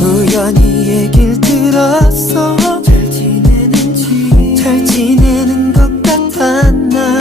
우연히 얘길 들었어 잘 지내는지 잘 지내는 것 같았나?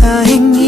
다행히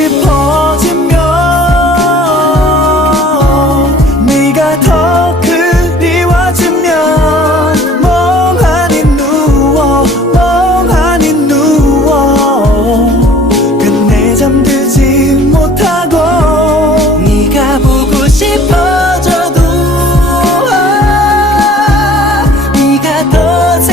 she pulled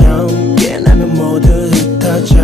것처럼 예나면 모두 흩어져.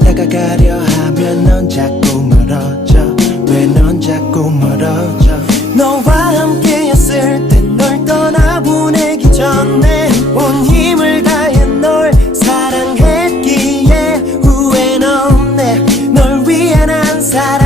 내가 가려 하면 넌 자꾸 멀어져. 왜 넌 자꾸 멀어져? 너와 함께였을 때 널 떠나보내기 전에 온 힘을 다해 널 사랑했기에 후회는 없네. 널 위한 한 사랑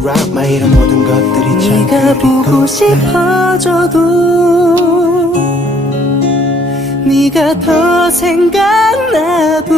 드라마 이런 모든 것들이 네가 보고 네. 싶어져도 네가 더 생각나도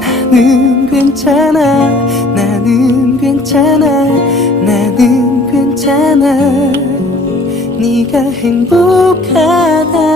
나는 괜찮아 나는 괜찮아 나는 괜찮아. 네가 행복하다.